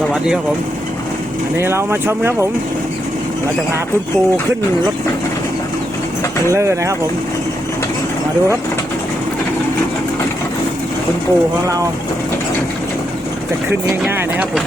สวัสดีครับผม อันนี้เรามาชมครับผม เราจะพาคุณปูขึ้นรถเทรลเลอร์นะครับผม มาดูครับ คุณปูของเรา จะขึ้นง่าย ๆนะครับผม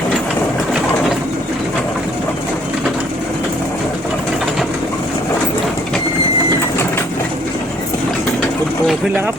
คุณปูขึ้นแล้วครับ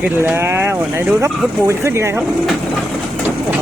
ขึ้นแล้วไหนดูครับคุณปูจะขึ้นยังไงครับโอ้โห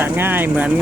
จะง่ายเหมือน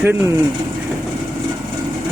ขึ้น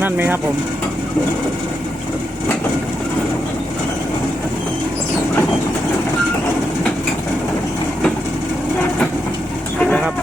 นั่นไหมครับผมนแล้วครับ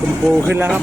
คุณปูขึ้นแล้วครับ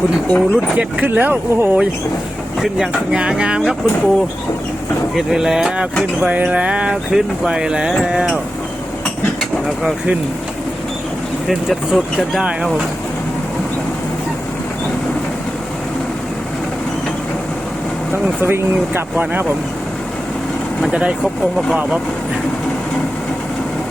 คุณปูรุ่นเจ็ดขึ้นแล้ว โอ้โห ขึ้นอย่างสง่างามครับคุณปูขึ้นไปแล้วขึ้นไปแล้วขึ้นไปแล้ว แล้วก็ขึ้น ขึ้นจะสุดจะได้ครับผมต้องสวิงกลับก่อนนะครับผม มันจะได้ครบองค์ประกอบครับ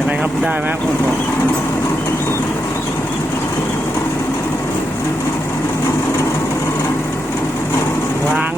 ได้ไหมครับได้ไหมครับวาง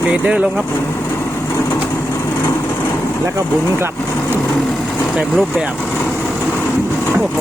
เบรเดอร์ลงครับ แล้วก็บุนกลับเต็มรูปแบบโอ้โห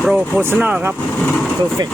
โปรโพส i น l ครับเพอร์เฟก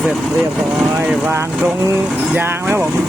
เสร็จเรียบร้อยวางตรงยางแล้วครับผม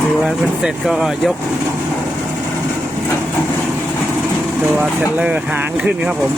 คือว่ามันเสร็จก็ยก ตัวเทเลอร์หางขึ้นครับผม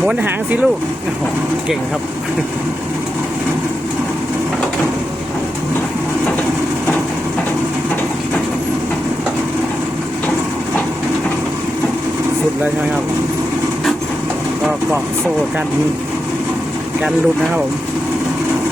ม้วนหางสิลูก เก่งครับสุดเลยใช่ไหมครับ ก็เกาะโซ่กัน กันหลุดนะครับผม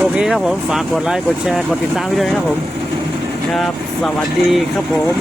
โอเคครับผม ฝากกดไลค์ กดแชร์ กดติดตามไว้ด้วยนะครับผม ครับ สวัสดีครับผม